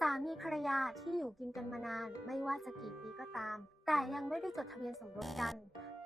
สามีภรรยาที่อยู่กินกันมานานไม่ว่าจะกี่ปีก็ตาม แต่ยังไม่ได้จดทะเบียนสมรสกัน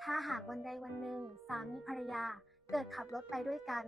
ถ้าหากวันใดวันหนึ่ง สามีภรรยาเกิดขับรถไปด้วยกัน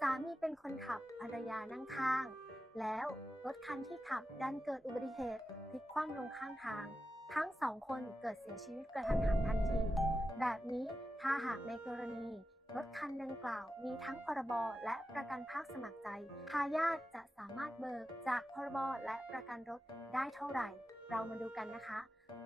สามีเป็นคนขับภรรยานั่งข้าง แล้วรถคันที่ขับดันเกิดอุบัติเหตุพลิกคว่ำลงข้างทาง ทั้งสองคนเกิดเสียชีวิตกระทันหันทันที แบบนี้ถ้าหากในกรณีรถคันดังกล่าวมีทั้งพรบและประกันภาคสมัครใจ ทายาทจะสามารถเบิกจากพรบและประกันรถได้เท่าไหร่ เรามาดูกันนะคะ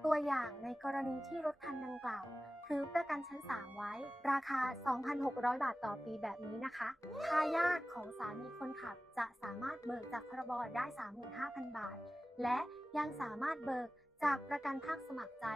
ตัวอย่างในกรณีที่รถคันดังกล่าว ถือประกันชั้น 3 ไว้ ราคา 2,600 บาทต่อปีแบบนี้นะคะทายาทของสามีคนขับจะสามารถเบิกจากพรบได้ 35,000 บาท และยังสามารถเบิกจากประกันภาคสมัครใจ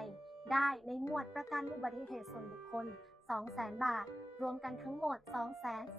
ได้ในหมวดประกันอุบัติเหตุส่วนบุคคล 200,000 บาท รวมกันทั้งหมด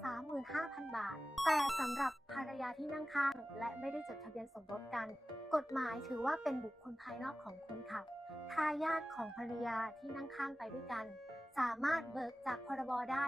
235,000 บาท แต่สำหรับภรรยาที่นั่งข้าง และไม่ได้จดทะเบียนสมรสกัน กฎหมายถือว่าเป็นบุคคลภายนอกของคนขับทายาทของภรรยาที่นั่งข้างไปด้วยกัน สามารถเบิกจากพรบได้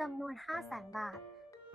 จำนวน 500,000 บาท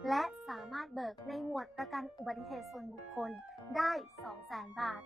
และสามารถเบิกในหมวดประกันอุบัติเหตุส่วนบุคคลได้ 200,000 บาท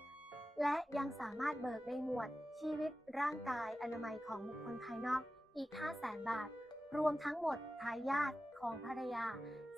และยังสามารถเบิกในหมวดชีวิตร่างกายอนามัยของบุคคลภายนอกอีก 500,000 บาท รวมทั้งหมดทายาทของภรรยา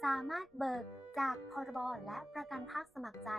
สามารถเบิกจากพรบและประกันภาคสมัครใจ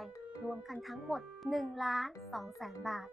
รวมกันทั้งหมด1ล้าน2แสนบาท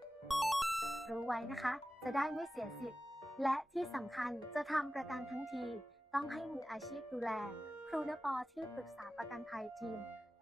รู้ไว้นะคะ จะได้ไม่เสียสิทธิ์ และที่สำคัญจะทำประกันทั้งที ต้องให้มืออาชีพดูแล ครูนปอที่ปรึกษาประกันภัยทีม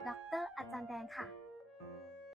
ดร อาจารย์แดงค่ะ